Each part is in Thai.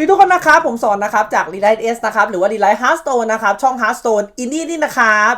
สวัสดีทุกคนนะครับ ผมสอนนะครับ จาก r e l i g h t S นะครับ หรือว่า r e l i g h t Hearthstone นะครับ ช่อง Hearthstone Indie นี่นะครับ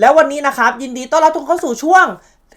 แล้ววันนี้นะครับ ยินดีต้อนรับทุกคนเข้าสู่ช่วง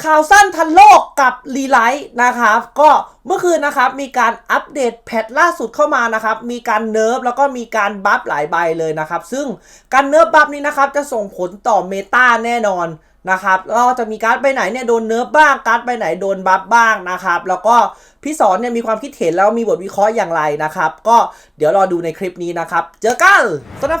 ข่าวสั้นทันโลกกับ r e l i g h t นะครับ ก็เมื่อคืนนะครับ มีการอัปเดตแพทล่าสุดเข้ามานะครับ มีการเนิร์ฟแล้วก็มีการบัฟหลายใบเลยนะครับ ซึ่งการเนิร์ฟบัฟนี้นะครับ จะส่งผลต่อเมตาแน่นอน นะครับแล้วก็จะมีการ์ดใบไหนเนี่ยโดนเนิร์ฟบ้างการ์ดใบไหนโดนบัฟบ้างนะครับ แล้วก็พี่สอนเนี่ยมีความคิดเห็นแล้วมีบทวิเคราะห์อย่างไรนะครับ ก็เดี๋ยวรอดูในคลิปนี้นะครับ เจอกันสนับ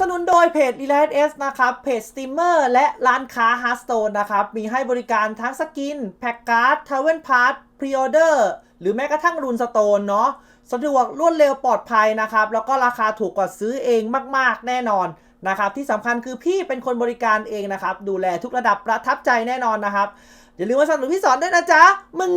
สนุนโดยเพจ e l i t S นะครับ เพจสตรีมเมอร์และร้านค้า Hearthstone นะครับ มีให้บริการทั้งสกิน แพ็กการ์ดทาวเวนพาร์ทพรีออเดอร์หรือแม้กระทั่งรูนสโตนเนาะสะดวกรวดเร็วปลอดภัยนะครับ แล้วก็ราคาถูกกว่าซื้อเองมาก ๆ แน่นอน นะครับที่สำคัญคือพี่เป็นคนบริการเองนะครับ ดูแลทุกระดับประทับใจแน่นอนนะครับ อย่าลืมมาสนับสนุนพี่สอนด้วยนะจ๊ะมึง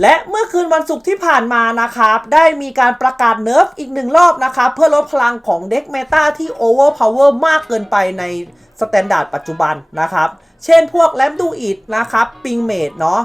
และเมื่อคืนวันศุกร์ที่ผ่านมานะครับ ได้มีการประกาศเนิร์ฟอีกหนึ่งรอบนะครับ เพื่อลดพลังของเด็กเมตาที่โอเวอร์พาวเวอร์มากเกินไปในสแตนดาร์ดปัจจุบันนะครับ เช่นพวกแลมดูอิดนะครับ ปิงเมดเนาะ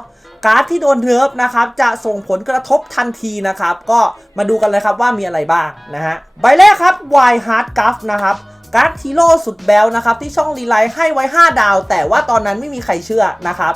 การ์ดที่โดนเนิร์ฟนะครับ จะส่งผลกระทบทันทีนะครับ ก็มาดูกันเลยครับว่ามีอะไรบ้างนะฮะใบแรกครับ Y Hard g u f นะครับ การ์ดฮีโร่สุดแบลนะครับ ที่ช่องรีไลท์ให้ไว้ 5 ดาว แต่ว่าตอนนั้นไม่มีใครเชื่อนะครับ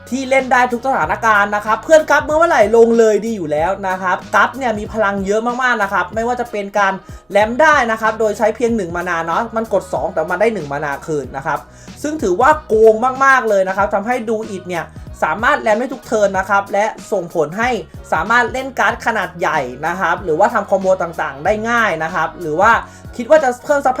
ที่เล่นได้ทุกสถานการณ์นะครับ เพื่อนกัฟเมื่อเมื่อไหร่ลงเลยดีอยู่แล้วนะครับกัฟเนี่ยมีพลังเยอะมากๆนะครับ ไม่ว่าจะเป็นการแลมได้นะครับ โดยใช้เพียง 1 มานาเนาะมันกด 2 แต่มันได้ 1 มานาคืนนะครับ ซึ่งถือว่าโกงมากๆเลยนะครับทำให้ดูอิดเนี่ย สามารถแลมได้ทุกเทิร์นนะครับ และส่งผลให้สามารถเล่นการ์ดขนาดใหญ่นะครับ หรือว่าทำคอมโบต่างๆ ได้ง่ายนะครับ หรือว่าคิดว่าจะเพิ่มทรัพ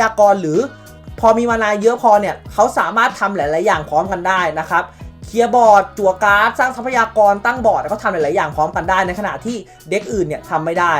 ยากรหรือพอมีมานาเยอะพอเนี่ยเขาสามารถทำหลาย ๆ อย่างพร้อมกันได้นะครับเคลียร์บอร์ดจั่วการ์ดสร้างทรัพยากรตั้งบอร์ดเขาทำหลาย ๆ อย่างพร้อมกันได้ในขณะที่เด็กอื่นเนี่ยทำไม่ได้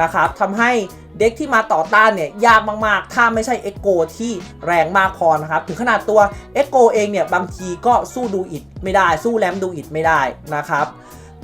นะครับทำให้เด็กที่มาต่อต้านเนี่ยยากมาก ๆ ถ้าไม่ใช่เอ็กโกที่แรงมากพอนะครับ ถึงขนาดตัวเอ็กโกเองเนี่ยบางทีก็สู้ดูอิดไม่ได้ สู้แรมดูอิดไม่ได้นะครับ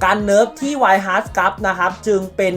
การเนิร์ฟที่ y h a r d s c u p นะครับจึงเป็น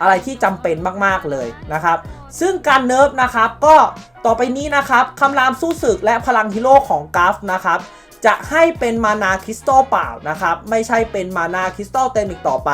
อะไรที่จำเป็นมาก ๆ เลยนะครับ ซึ่งการเนิร์ฟนะครับก็ต่อไปนี้นะครับคำรามสู้ศึกและพลังฮีโร่ของกราฟนะครับจะให้เป็นมานาคริสตัลเปล่านะครับ ไม่ใช่เป็นมานาคริสตัลเต็มอีกต่อไป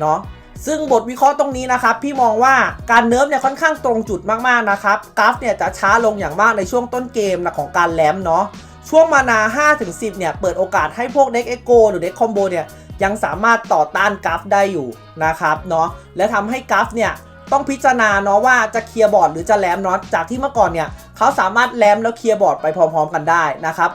เนาะ ซึ่งบทวิเคราะห์ตรงนี้นะครับ พี่มองว่าการเนิร์ฟเนี่ยค่อนข้างตรงจุดมากๆนะครับกราฟเนี่ยจะช้าลงอย่างมากในช่วงต้นเกมนะของการแลมเนาะช่วงมานา 5-10 เนี่ย เปิดโอกาสให้พวกเด็กเอ็กโกหรือเด็กคอมโบเนี่ยยังสามารถต่อต้านกราฟได้อยู่นะครับเนาะและทำให้กราฟเนี่ยต้องพิจารณาเนาะว่าจะเคลียร์บอร์ดหรือจะแลมเนาะจากที่เมื่อก่อนเนี่ย เขาสามารถแลมแล้วเคลียร์บอร์ดไปพร้อมๆกันได้นะครับ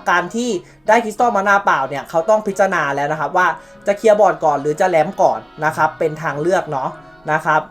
การที่ได้คริสตัลมานาเปล่าเนี่ยเขาต้องพิจารณาแล้วนะครับว่าจะเคลียร์บอร์ดก่อนหรือจะแลมก่อนนะครับเป็นทางเลือกเนาะนะครับ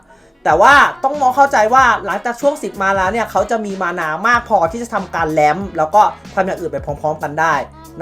แต่ว่าต้องมองเข้าใจว่าหลังจากช่วง 10 มาแล้วเนี่ยเขาจะมีมานามากพอที่จะทำการแลมแล้วก็ทำอย่างอื่นไปพร้อม ๆ กันได้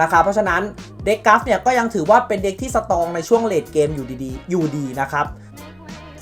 นะครับเพราะฉะนั้นเด็กกราฟเนี่ยก็ยังถือว่าเป็นเด็กที่สตองในช่วงเลดเกมอยู่ดีๆอยู่ดีนะครับ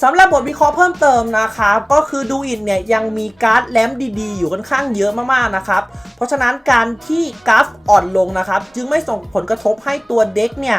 สำหรับบทวิเคราะห์เพิ่มเติมนะครับก็คือดูอินเนี่ยยังมีการ์ดแลมดีๆ อยู่ค่อนข้างเยอะมากๆนะครับเพราะฉะนั้นการที่กราฟอ่อนลงนะครับ จึงไม่ส่งผลกระทบให้ตัวเด็กเนี่ย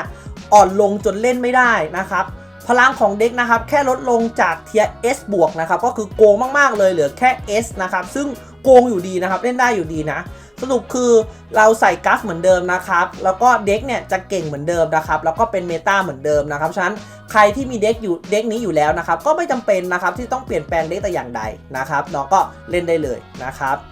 อ่อนลงจนเล่นไม่ได้นะครับพลังของเด็กนะครับแค่ลดลงจากเทีย S บวกนะครับก็คือโกงมากๆเลยเหลือแค่ S นะครับซึ่งโกงอยู่ดีนะครับเล่นได้อยู่ดีนะ สรุปคือเราใส่กัฟเหมือนเดิมนะครับ แล้วก็เด็กเนี่ยจะเก่งเหมือนเดิมนะครับ แล้วก็เป็นเมตาเหมือนเดิมนะครับ ฉะนั้นใครที่มีเด็กอยู่เด็กนี้อยู่แล้วนะครับ ก็ไม่จำเป็นนะครับที่ต้องเปลี่ยนแปลงเด็กแต่อย่างใดนะครับน้องก็เล่นได้เลยนะครับ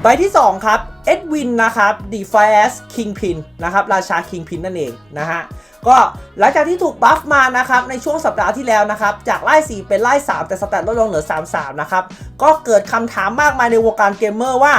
ใบที่ 2 ครับ เอ็ดวินนะครับ d e f i a s Kingpin นะครับ ราชา Kingpin นั่นเองนะฮะ ก็หลังจากที่ถูกบัฟมานะครับ ในช่วงสัปดาห์ที่แล้วนะครับ จากไล่ 4 เป็นไล่ 3 แต่สแตทลดลงเหลือ 3 3 นะครับ ก็เกิดคำถามมากมายในวงการเกมเมอร์ว่า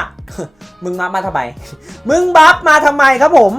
มึงมามาทำไม มึงบัฟมาทำไมครับผม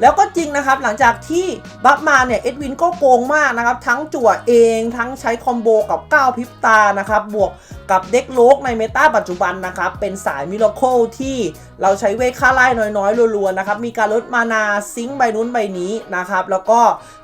แล้วก็จริงนะครับ หลังจากที่บัฟมาเนี่ย เอ็ดวินก็โกงมากนะครับ ทั้งจั่วเองทั้งใช้คอมโบกับ 9 พิบตานะครับ บวกกับเด็กโลกในเมตาปัจจุบันนะครับ เป็นสายมิราเคิลที่เราใช้เวทค่าไล่น้อยๆรัวๆนะครับ มีการลดมานาซิงใบนู้นใบนี้นะครับ แล้วก็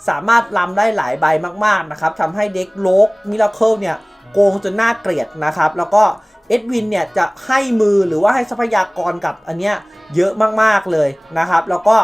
สามารถลำได้หลายใบมากๆนะครับทำให้เด็กโลกมิราเคิลเนี่ยโกงจนน่าเกลียดนะครับ แล้วก็เอ็ดวินเนี่ยจะให้มือหรือว่าให้ทรัพยากรกับอันเนี้ยเยอะมากๆเลยนะครับ แล้วก็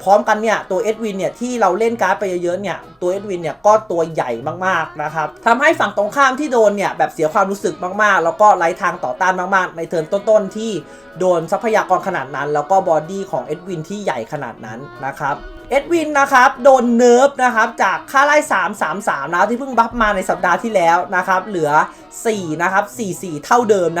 พร้อมกันเนี่ยตัวเอ็ดวินเนี่ยที่เราเล่นการ์ดไปเยอะๆเนี่ยตัวเอ็ดวินเนี่ยก็ตัวใหญ่มากๆนะครับทำให้ฝั่งตรงข้ามที่โดนเนี่ยแบบเสียความรู้สึกมากๆ แล้วก็ไร้ทางต่อต้านมากๆ ในเทิร์นต้นๆที่โดนทรัพยากรขนาดนั้น แล้วก็บอดี้ของเอ็ดวินที่ใหญ่ขนาดนั้นนะครับเอ็ดวินนะครับโดนเนิร์ฟนะครับจากค่าไล่ 3 3 3นะที่เพิ่งบัฟมาในสัปดาห์ที่แล้วนะครับเหลือ 4 นะครับ 4 4 เท่าเดิมน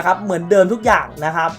ะครับเหมือนเดิมทุกอย่างนะครับ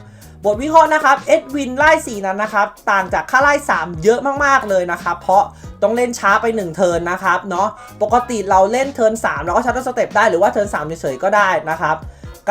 บทวิเคราะห์นะครับเอ็ดวินไล่4นั้นนะครับต่างจากค่าไล่ 3 เยอะมากๆเลยนะครับ เพราะต้องเล่นช้าไป 1 เทิร์นนะครับเนาะปกติเราเล่นเทิร์น3เราก็ชัตเตอร์สเต็ปได้หรือว่าเทิร์น3เฉยๆก็ได้นะครับ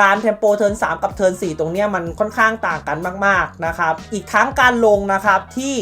การเทมโปเทิร์น3กับเทิร์น4ตรงนี้มันค่อนข้างต่างกันมากๆนะครับอีกทั้งการลงนะครับที่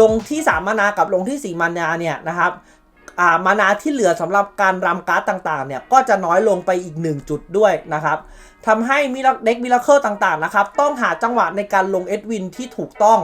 ลงที่ 3 มานากับลงที่ 4 มานาเนี่ยนะครับ มานาที่เหลือสำหรับการรำการ์ดต่างๆเนี่ยก็จะน้อยลงไปอีก 1 จุดด้วยนะครับทำให้มิลเด็กมิลเคิลต่างๆนะครับต้องหาจังหวะในการลงเอ็ดวินที่ถูกต้อง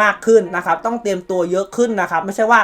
มากขึ้นนะครับ ต้องเตรียมตัวเยอะขึ้นนะครับ ไม่ใช่ว่า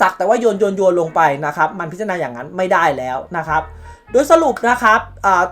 สักๆแต่ว่าโยนโยนโยนลงไปนะครับ มันพิจารณาอย่างนั้นไม่ได้แล้วนะครับ โดยสรุปนะครับ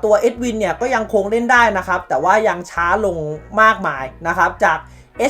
ตัวเอ็ดวินเนี่ยก็ยังคงเล่นได้นะครับ แต่ว่ายังช้าลงมากมายนะครับจาก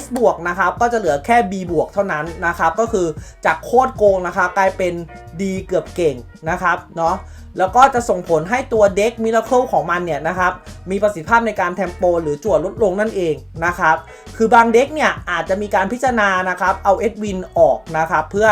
S บวกนะครับก็จะเหลือแค่ B บวกเท่านั้นนะครับก็คือจากโคตรโกงนะครับกลายเป็น D เกือบเก่งนะครับเนาะ แล้วก็จะส่งผลให้ตัวเด็กมิราเคิลของมันเนี่ยนะครับ มีประสิทธิภาพในการเทมโปหรือจวดลดลงนั่นเองนะครับ คือบางเด็กเนี่ยอาจจะมีการพิจารณานะครับ เอาเอ็ดวินออกนะครับ เพื่อ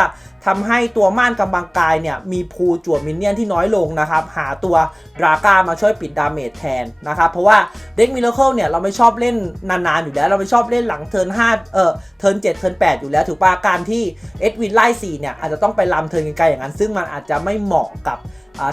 ทำให้ตัวม่านกำบังกายเนี่ยมีพูจวดมินเนี่ยนที่น้อยลงนะครับ หาตัวดราก้ามาช่วยปิดดาเมจแทนนะครับ เพราะว่าเด็กมิราเคิลเนี่ยเราไม่ชอบเล่นนานๆอยู่แล้ว เราไม่ชอบเล่นหลังเทิร์น5เออเทิร์น7เทิร์น8อยู่แล้วถูกปะการที่เอ็ดวินไล่4เนี่ยอาจจะต้องไปลำเทิร์นไกลๆอย่างนั้น ซึ่งมันอาจจะไม่เหมาะกับ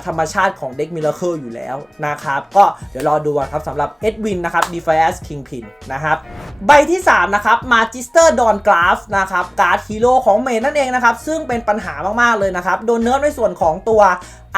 ธรรมชาติของเด็กมิราเคิลอยู่แล้วนะครับก็เดี๋ยวรอดูครับสำหรับเอ็ดวินนะครับดีฟายสคิงพินนะครับใบที่ 3 นะครับมาจิสเตอร์ดอนกราฟนะครับการ์ดฮีโร่ของเมนนั่นเองนะครับ ซึ่งเป็นปัญหามาก ๆ เลยนะครับ โดนเนิร์ฟในส่วนของตัว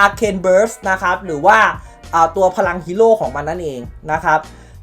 Arcane Burst นะครับ หรือว่าตัวพลังฮีโร่ของมันนั่นเองนะครับ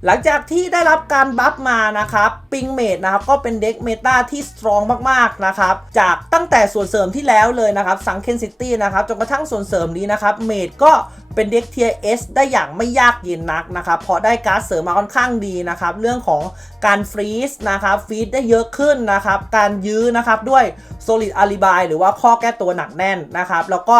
หลังจากที่ได้รับการบัฟมานะครับปิงเมดนะครับก็เป็นเด็กเมตาที่สตรองมากๆนะครับจากตั้งแต่ส่วนเสริมที่แล้วเลยนะครับสังเคนซิตี้นะครับจนกระทั่งส่วนเสริมนี้นะครับเมดก็ เป็นเด็กเทียเอสได้อย่างไม่ยากเย็นนักนะครับเพราะได้การ์ดเสริมมาค่อนข้างดีนะครับเรื่องของการฟรีซนะครับฟรีซได้เยอะขึ้นนะครับการยื้อนะครับด้วย Solid a l i b i หรือว่าข้อแก้ตัวหนักแน่นนะครับแล้วก็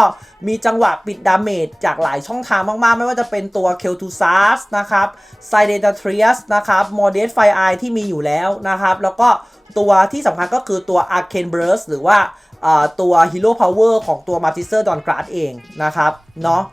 มีจังหวะปิดดาเมจจากหลายช่องทางมาก ๆ ไม่ว่าจะเป็นตัว k e l t u s a s นะครับ s i d e t a t r i u s นะครับ m o d e s Fire Eye ที่มีอยู่แล้วนะครับแล้วก็ตัวที่สำคัญก็คือตัว Arcane Burst หรือว่าอ่าตัว Hero Power ของตัว m a r t i s e r Dawn Guard เองนะครับเนาะ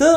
ซึ่ง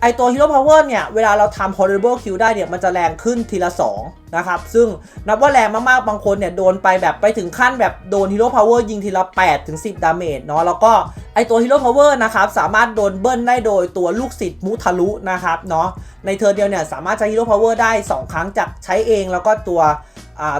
ไอตัว Hero Power เนี่ย เวลาเราทำ Horrible Kill ได้เนี่ย มันจะแรงขึ้นทีละ 2 นะครับ ซึ่งนับว่าแรงมากๆ บางคนเนี่ย โดนไปแบบไปถึงขั้นแบบโดน Hero Power ยิงทีละ 8 ถึง 10 ดาเมจเนาะแล้วก็ไอตัว Hero Power นะครับ สามารถโดนเบิ้ลได้โดยตัวลูกศิษย์มุทะลุนะครับเนาะในเทอร์นเดียวเนี่ย สามารถใช้ Hero Power ได้ 2 ครั้งจากใช้เองแล้วก็ตัว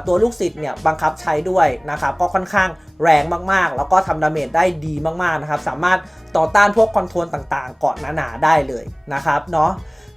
ตัวลูกศิษย์เนี่ยบังคับใช้ด้วยนะครับก็ค่อนข้างแรงมากๆ แล้วก็ทำดาเมจได้ดีมากๆนะครับสามารถต่อต้านพวกคอนโทรลต่างๆเกาะหนาๆได้เลยนะครับเนาะ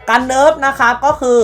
การเนิร์ฟนะครับก็คือ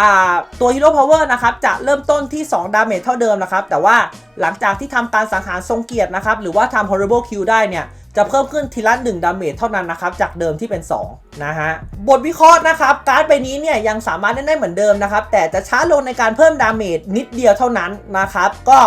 อ่าตัว Hero Power นะครับจะเริ่มต้นที่ 2 ดาเมจเท่าเดิมนะครับ แต่ว่าหลังจากที่ทำการสังหารทรงเกียรตินะครับ หรือว่าทำ Horrible Kill ได้เนี่ย จะเพิ่มขึ้นทีละ1ดาเมจเท่านั้นนะครับจากเดิมที่เป็น 2 นะฮะ บทวิเคราะห์นะครับการ์ดใบนี้เนี่ยยังสามารถเล่นได้เหมือนเดิมนะครับ แต่จะช้าลงในการเพิ่มดาเมจนิดเดียวเท่านั้นนะครับ ก็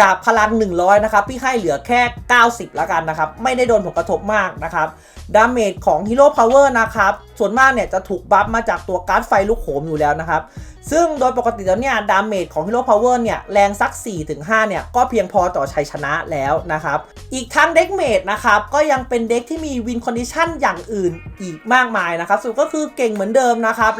จากพลัง 100 นะครับ พี่ให้เหลือแค่ 90แล้วกันนะครับ ไม่ได้โดนผลกระทบมากนะครับ ดาเมจของ Hero Power นะครับ ส่วนมากเนี่ยจะถูกบัฟมาจากตัวการ์ดไฟลูกโหมอยู่แล้วนะครับ ซึ่งโดยปกติแล้วเนี่ยดาเมจของ Hero Power เนี่ยแรงสัก 4-5 เนี่ย ก็เพียงพอต่อชัยชนะแล้วนะครับ อีกทั้งเด็กเมดนะครับ ก็ยังเป็นเด็กที่มีวินคอนดิชันอย่างอื่นอีกมากมายนะครับสุดก็คือเก่งเหมือนเดิมนะครับ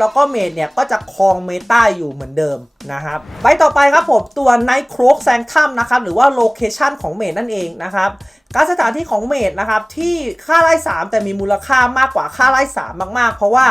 แล้วก็เมดเนี่ย ก็จะครองเมตาอยู่เหมือนเดิมนะครับใบต่อไปครับผมตัว Night Croak แซงถ้ำนะครับหรือว่าโลเคชันของเมดนั่นเองนะครับการสถานที่ของเมดนะครับที่ค่าไล่3แต่มีมูลค่ามากกว่าค่าไล่3มากๆ เพราะว่า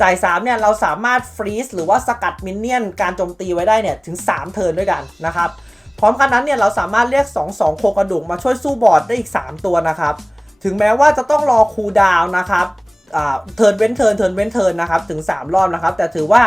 จ่าย 3 เนี่ย เราสามารถฟรีซหรือว่าสกัดมินเนี่ยนการโจมตีไว้ได้เนี่ยถึง 3 เทิร์นด้วยกันนะครับ พร้อมกันนั้นเนี่ยเราสามารถเรียก 2 2 โครงกระดูกมาช่วยสู้บอร์ดได้อีก 3 ตัวนะครับ ถึงแม้ว่าจะต้องรอคูดาวนะครับเทิร์นเว้นเทิร์นเทิร์นเว้นเทิร์นนะครับถึง 3 รอบนะครับ แต่ถือว่า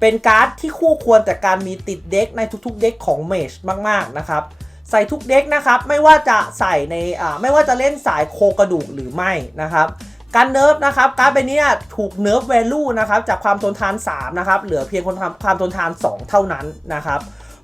เป็นการ์ดที่คู่ควรแต่การมีติดเด็กในทุกๆเด็กของเมจมากๆนะครับใส่ทุกเด็กนะครับไม่ว่าจะใส่ในไม่ว่าจะเล่นสายโคกระดูกหรือไม่นะครับ การเนิร์ฟนะครับการ์ดใบนี้ถูกเนิร์ฟแวลูนะครับจากความทนทาน 3 นะครับ เหลือเพียงคนความทนทาน 2 เท่านั้นนะครับ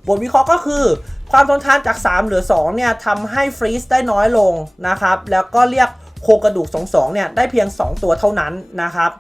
บทวิเคราะห์ก็คือ ความทนทานจาก 3 เหลือ 2 เนี่ยทำให้ฟรีซได้น้อยลงนะครับ แล้วก็เรียกโครงกระดูก 2-2 เนี่ยได้เพียง 2 ตัวเท่านั้นนะครับ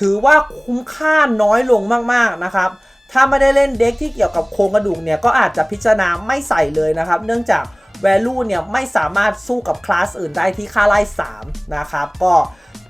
ถือว่าคุ้มค่าน้อยลงมากๆนะครับ ถ้าไม่ได้เล่นเด็กที่เกี่ยวกับโครงกระดูกเนี่ยก็อาจจะพิจารณาไม่ใส่เลยนะครับ เนื่องจาก value เนี่ยไม่สามารถสู้กับคลาสอื่นได้ที่ค่าไล่3นะครับ ก็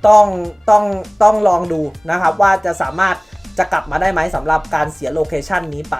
ต้องต้องต้องลองดูนะครับว่าจะสามารถจะกลับมาได้ไหมสำหรับการเสียโลเคชันนี้ไป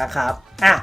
นะครับอะ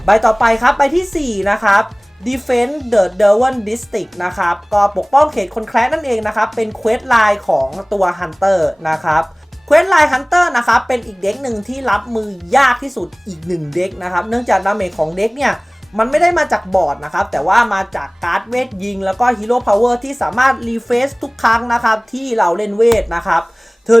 ใบต่อไปครับใบที่ 4 นะครับ Defend the Derwent District นะครับ ก็ปกป้องเขตคนแคร์นั่นเองนะครับ เป็นเควสไลน์ของตัว Hunter นะครับเควสไลน์ Hunter นะครับ เป็นอีกเด็กหนึ่งที่รับมือยากที่สุดอีกหนึ่งเด็กนะครับ เนื่องจากดาเมจของเด็กเนี่ย มันไม่ได้มาจากบอร์ดนะครับ แต่ว่ามาจากการ์ดเวทยิง แล้วก็ฮีโร่พาวเวอร์ที่สามารถรีเฟซทุกครั้งนะครับ ที่เราเล่นเวทนะครับเธอ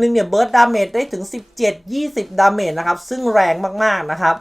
หนึ่งเนี่ยเบิร์ดดาเมจได้ถึง 17-20 ดาเมจนะครับ ซึ่งแรงมากๆนะครับ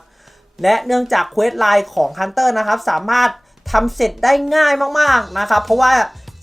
และเนื่องจากเควสไลน์ของ Hunter นะครับ สามารถทำเสร็จได้ง่ายมากๆนะครับ เพราะว่า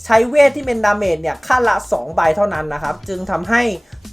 ใช้เวทที่เป็นดาเมจเนี่ยขั้นละ 2 ใบเท่านั้นนะครับ จึงทำให้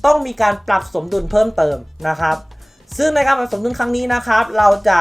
ต้องมีการปรับสมดุลเพิ่มเติมนะครับ ซึ่งในการปรับสมดุลครั้งนี้นะครับ เราจะ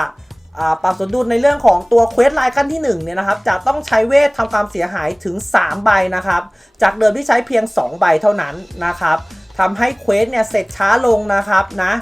ปรับสมดุลในเรื่องของตัวเควสไลน์ขั้นที่1เนี่ยนะครับจะต้องใช้เวททำความเสียหายถึง 3 ใบนะครับ จากเดิมที่ใช้เพียง 2 ใบเท่านั้นนะครับทำให้เควสเนี่ยเสร็จช้าลงนะครับนะ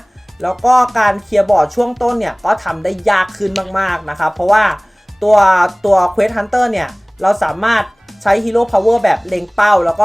แล้วก็การเคลียร์บอร์ดช่วงต้นเนี่ยก็ทำได้ยากขึ้นมากๆนะครับ เพราะว่าตัวตัวเควสฮันเตอร์เนี่ยเราสามารถใช้ฮีโร่พาวเวอร์แบบเล็งเป้า แล้วก็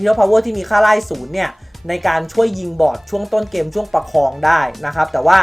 ฮีโร่พาวเวอร์ที่มีค่าไล่ศูนย์เนี่ยในการช่วยยิงบอร์ดช่วงต้นเกมช่วงประคองได้นะครับ แต่ว่า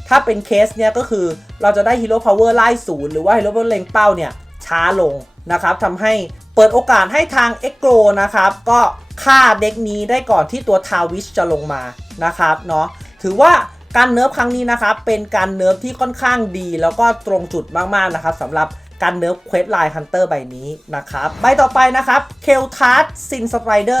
ถ้าเป็นเคสเนี่ยก็คือเราจะได้ฮีโร่พาวเวอร์ไล่ศูนย์หรือว่าฮีโร่พาวเวอร์เล็งเป้าเนี่ยช้าลงนะครับทำให้เปิดโอกาสให้ทางเอ็กโกนะครับ ก็ฆ่าเด็กนี้ได้ก่อนที่ตัวทาวิชจะลงมานะครับเนาะถือว่าการเนิร์ฟครั้งนี้นะครับ เป็นการเนิร์ฟที่ค่อนข้างดี แล้วก็ตรงจุดมากๆนะครับสำหรับการเนิร์ฟเควสไลน์ฮันเตอร์ใบนี้นะครับ ใบต่อไปนะครับเคลทัสซินสไตรเดอ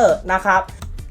ร์นะครับ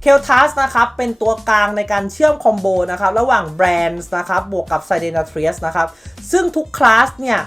เคลทัสนะครับเป็นตัวกลางในการเชื่อมคอมโบนะครับระหว่างแบรนด์นะครับบวกกับไซเดนาทรีสนะครับซึ่งทุกคลาสเนี่ย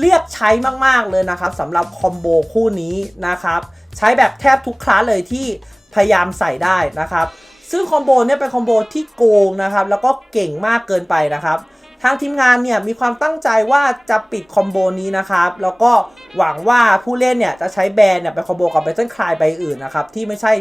เรียกใช้มาก ๆ เลยนะครับสำหรับคอมโบคู่นี้นะครับใช้แบบแทบทุกคลาสเลยที่พยายามใส่ได้นะครับซึ่งคอมโบเนี่ยเป็นคอมโบที่โกงนะครับแล้วก็เก่งมากเกินไปนะครับ ทางทีมงานเนี่ยมีความตั้งใจว่าจะปิดคอมโบนี้นะครับ แล้วก็หวังว่าผู้เล่นเนี่ยจะใช้แบรนด์เนี่ยไปคอมโบกับเบ t เ l ิลคลายใบอื่นนะครับ ที่ไม่ใช่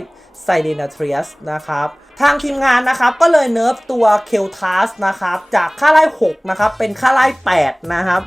ไซเดนาทรีสนะครับทางทีมงานนะครับก็เลยเนิร์ฟตัวเคลทัสนะครับจากค่าไล่6นะครับเป็นค่าไล่8นะครับ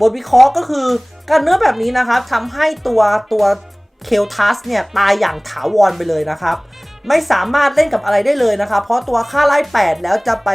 บทวิเคราะห์ก็คือการเนื้อแบบนี้นะครับทำให้ตัวตัวเคลทัสเนี่ยตายอย่างถาวรไปเลยนะครับ ไม่สามารถเล่นกับอะไรได้เลยนะครับ เพราะตัวค่าไล่8แล้วจะไป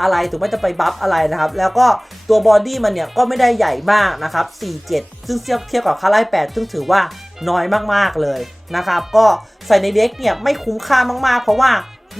อะไรถูกไหมจะไปบัฟอะไรนะครับ แล้วก็ตัวบอดี้มันเนี่ยก็ไม่ได้ใหญ่มากนะครับ47 ซึ่งเทียบเทียบกับค่าไล่8ซึ่งถือว่าน้อยมากๆเลยนะครับ ก็ใส่ในเด็กเนี่ยไม่คุ้มค่ามากๆ เพราะว่า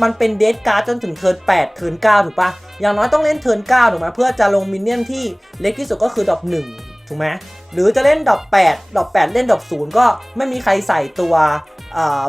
มันเป็นเดทการ์ดจนถึงเทิร์น8เทิร์น9ถูกปะอย่างน้อยต้องเล่นเทิร์น9ถูกไหมเพื่อจะลงมินเนี่ยนที่เล็กที่สุดก็คือดอก1 ถูกไหมหรือจะเล่นดอก8ดอก8 เล่นดอก0ก็ไม่มีใครใส่ตัว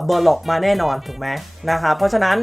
เบอร์ล็อกมาแน่นอนถูกไหมนะครับเพราะฉะนั้น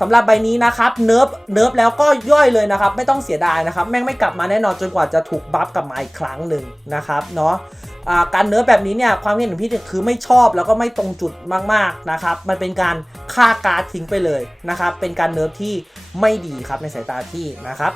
สำหรับใบนี้นะครับเนิร์ฟเนิร์ฟแล้วก็ย่อยเลยนะครับ ไม่ต้องเสียดายนะครับ แม่งไม่กลับมาแน่นอนจนกว่าจะถูกบัฟกลับมาอีกครั้งหนึ่งนะครับเนาะ การเนิร์ฟแบบนี้เนี่ยความเห็นของพี่คือไม่ชอบแล้วก็ไม่ตรงจุดมากๆนะครับมันเป็นการฆ่าการ์ดทิ้งไปเลยนะครับเป็นการเนิร์ฟที่ไม่ดีครับในสายตาที่นะครับ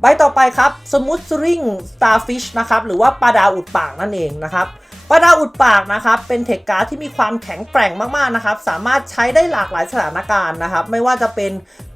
ใบต่อไปครับสมูทริงสตาร์ฟิชนะครับหรือว่าปลาดาวอุดปากนั่นเองนะครับปลาดาวอุดปากนะครับเป็นเทคการ์ดที่มีความแข็งแกร่งมากๆนะครับสามารถใช้ได้หลากหลายสถานการณ์นะครับไม่ว่าจะเป็น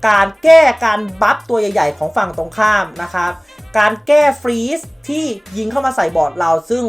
การแก้การบัฟตัวใหญ่ๆของฝั่งตรงข้ามนะครับการแก้ฟรีซที่ยิงเข้ามาใส่บอร์ดเราซึ่ง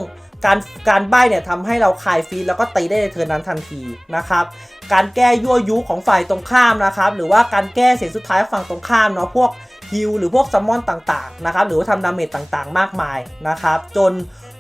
การการใบ้เนี่ยทำให้เราคลายฟรีซแล้วก็ตีได้ในเทิร์นนั้นทันทีนะครับการแก้ยั่วยุของฝ่ายตรงข้ามนะครับหรือว่าการแก้เสียงสุดท้ายฝั่งตรงข้ามเนาะพวกฮิลหรือพวกซัมมอนต่างๆนะครับหรือว่าทำดาเมจต่างๆ มากมายนะครับจน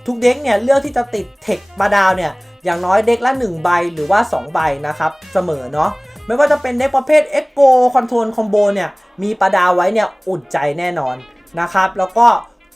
ทุกเด็กเนี่ยเลือกที่จะติดเทคบาดาวเนี่ยอย่างน้อยเด็กละ 1 ใบหรือว่า 2 ใบนะครับเสมอเนาะไม่ว่าจะเป็นเด็กประเภท e โกคอนโทรลคอมโบเนี่ยมีปลาดาวไว้เนี่ยอุ่นใจแน่นอนนะครับแล้วก็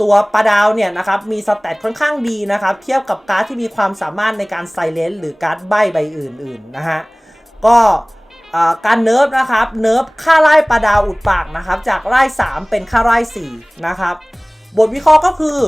ตัวปลาดาวเนี่ยนะครับมีสเตตค่อนข้างดีนะครับ เทียบกับการ์ดที่มีความสามารถในการไซเลนหรือการ์ดใบใบอื่นๆนะฮะก็การเนิร์ฟนะครับเนิร์ฟค่าไล่ปลาดาวอุดปากนะครับจากไล่ 3 เป็นค่าไล่4นะครับบทวิเคราะห์ก็คือ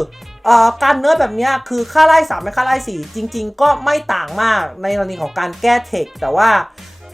การเนิร์ฟแบบนี้คือค่าไล่3เป็นค่าไล่4จริง ๆ ก็ไม่ต่างมากในกรณีของการแก้เทคแต่ว่า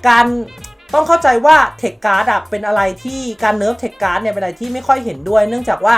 การต้องเข้าใจว่าเทคการ์ดเป็นอะไรที่การเนิร์ฟเทคการ์ดเนี่ยเป็นอะไรที่ไม่ค่อยเห็นด้วย เนื่องจากว่า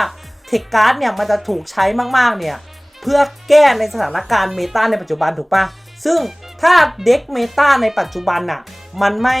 ทคการ์ดเนี่ยมันจะถูกใช้มากๆเนี่ยเพื่อแก้ในสถานการณ์เมตาในปัจจุบันถูกปะซึ่งถ้าเด็กเมตาในปัจจุบันน่ะมันไม่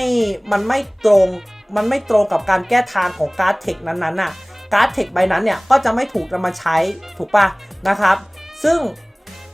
มันไม่ตรงมันไม่ตรงกับการแก้ทางของการ์ดเทคนั้นๆน่ะการ์ดเทคใบนั้นเนี่ยก็จะไม่ถูกนำมาใช้ถูกปะนะครับ ซึ่ง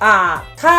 อ่าถ้า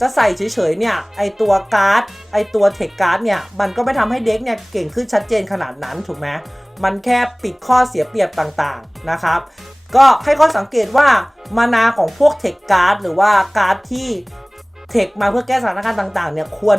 จะใส่เฉยๆเนี่ยไอตัวการ์ดไอตัวเทคการ์ดเนี่ยมันก็ไม่ทำให้เด็กเนี่ยเก่งขึ้นชัดเจนขนาดนั้นถูกไหมมันแค่ปิดข้อเสียเปรียบต่างๆนะครับ ก็ให้ข้อสังเกตว่ามานาของพวกเทคการ์ดหรือว่าการ์ดที่เทคมาเพื่อแก้สถานการณ์ต่างๆเนี่ยควร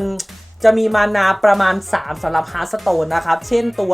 จะมีมานาประมาณ 3สำหรับฮาร์สโตนนะครับ เช่นตัว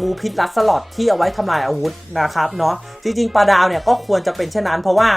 งูพิษลัดสลอดที่เอาไว้ทำลายอาวุธนะครับเนาะจริงๆปลาดาวเนี่ยก็ควรจะเป็นเช่นนั้น เพราะว่า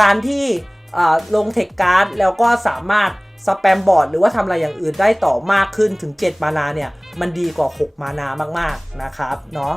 การที่ลงเทคการ์ดแล้วก็สามารถ สแปมบอร์ดหรือว่าทำอะไรอย่างอื่นได้ต่อมากขึ้นถึง 7 มานาเนี่ย มันดีกว่า 6 มานามากๆนะครับเนาะ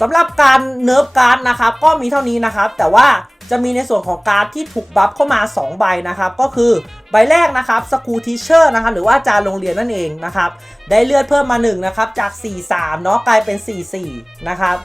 สำหรับการเนิร์ฟการ์ดนะครับก็มีเท่านี้นะครับ แต่ว่าจะมีในส่วนของการ์ดที่ถูกบัฟเข้ามา 2 ใบนะครับ ก็คือใบแรกนะครับสกูทีเชอร์นะครับหรือว่าอาจารย์โรงเรียนนั่นเองนะครับ ได้เลือดเพิ่มมา1นะครับจาก 4-3 เนาะกลายเป็น 4-4 นะครับ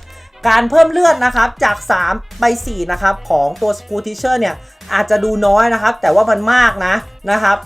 การเพิ่มเลือดนะครับจาก 3 ไป 4 นะครับ ของตัวสกูทีเชอร์เนี่ย อาจจะดูน้อยนะครับ แต่ว่ามันมากนะนะครับ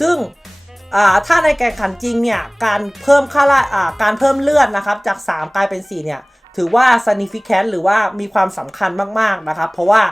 ซึ่งถ้าในแข่งขันจริงเนี่ยการเพิ่มค่าละอ่าการเพิ่มเลือดนะครับจาก 3 กลายเป็น 4 เนี่ยถือว่า significant หรือว่ามีความสำคัญมาก ๆ นะครับ เพราะว่า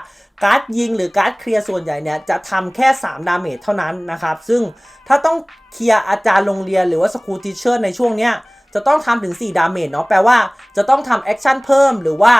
การ์ดยิงหรือการ์ดเคลียร์ส่วนใหญ่เนี่ยจะทำแค่ 3 ดาเมจเท่านั้นนะครับ ซึ่งถ้าต้องเคลียร์อาจารย์โรงเรียนหรือว่าสกูติเชอร์ในช่วงเนี้ยจะต้องทำถึง 4 ดาเมจเนาะแปลว่าจะต้องทำแอคชั่นเพิ่มหรือว่า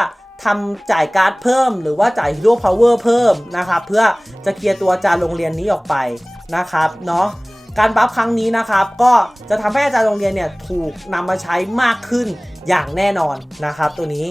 ทำจ่ายการ์ดเพิ่ม หรือว่าจ่ายฮีโร่พาวเวอร์เพิ่มนะครับเพื่อจะเคลียร์ตัวอาจารย์โรงเรียนนี้ออกไป นะครับเนาะการบัฟครั้งนี้นะครับ ก็จะทำให้อาจารย์โรงเรียนเนี่ยถูกนำมาใช้มากขึ้นอย่างแน่นอนนะครับ ตัวนี้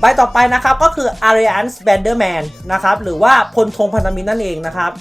ใบต่อไปนะครับก็คือ a r i a n s b a n d e r m a n นะครับหรือว่าพลธงพันธมิตรนั่นเองนะครับ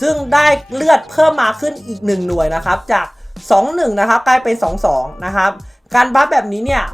ซึ่งได้เลือดเพิ่มมาขึ้นอีก 1 หน่วยนะครับ จาก 2-1 นะครับกลายเป็น 2-2 นะครับ การบัฟแบบนี้เนี่ย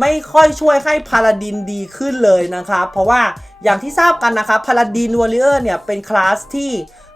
ไม่ค่อยช่วยให้พาลาดินดีขึ้นเลยนะครับ เพราะว่าอย่างที่ทราบกันนะครับพาลาดินวอริเออร์เนี่ยเป็นคลาสที่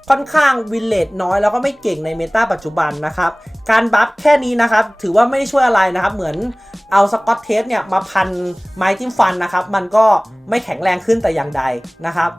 ค่อนข้างวินเลตน้อยแล้วก็ไม่เก่งในเมตาปัจจุบันนะครับ การบัฟแค่นี้นะครับ ถือว่าไม่ได้ช่วยอะไรนะครับ เหมือนเอาสกอตเทสเนี่ยมาพันไม้จิ้มฟันนะครับ มันก็ไม่แข็งแรงขึ้นแต่อย่างใดนะครับ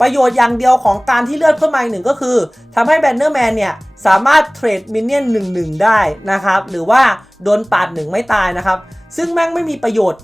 ประโยชน์อย่างเดียวของการที่เลือดเพิ่มมาอีกหนึ่งก็คือทำให้แบนเนอร์แมนเนี่ยสามารถเทรดมินเนี่ยนหนึ่งหนึ่งได้นะครับ หรือว่าโดนปาดหนึ่งไม่ตายนะครับ ซึ่งแม่งไม่มีประโยชน์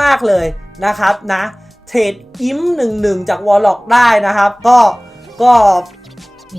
มากๆเลยนะครับนะเทรดอิมหนึ่งหนึ่งจากวอลล็อกได้นะครับ ก็ก็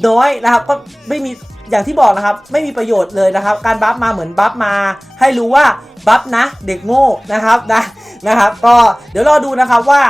น้อยนะครับ ก็ไม่มีอย่างที่บอกนะครับ ไม่มีประโยชน์เลยนะครับ การบัฟมาเหมือนบัฟมา ให้รู้ว่าบัฟนะเด็กโง่นะครับนะนะครับ ก็เดี๋ยวรอดูนะครับว่า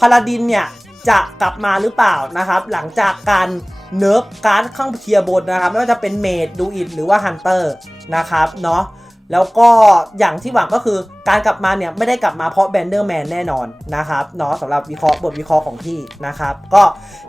พาลาดินเนี่ยจะกลับมาหรือเปล่านะครับ หลังจากการเนิร์ฟการ์ดข้างเทียบนนะครับ ไม่ว่าจะเป็นเมดดูอิดหรือว่าฮันเตอร์นะครับเนาะ แล้วก็อย่างที่หวังก็คือการกลับมาเนี่ยไม่ได้กลับมาเพราะแบนเดอร์แมนแน่นอนนะครับเนาะสำหรับวิเคราะห์บทวิเคราะห์ของพี่นะครับ ก็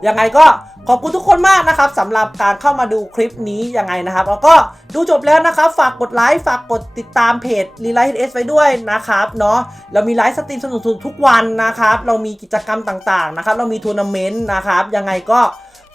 ยังไงก็ขอบคุณทุกคนมากนะครับสำหรับการเข้ามาดูคลิปนี้ยังไงนะครับ แล้วก็ดูจบแล้วนะครับ ฝากกดไลค์ฝากกดติดตามเพจรีไลท์เอสไว้ด้วยนะครับเนาะเรามีไลฟ์สตรีมสนุกๆทุกวันนะครับ เรามีกิจกรรมต่างๆนะครับ เรามีทัวร์นาเมนต์นะครับยังไงก็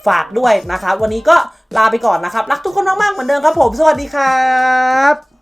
ฝากด้วยนะครับ วันนี้ก็ลาไปก่อนนะครับ รักทุกคนมากๆเหมือนเดิมครับผม สวัสดีครับ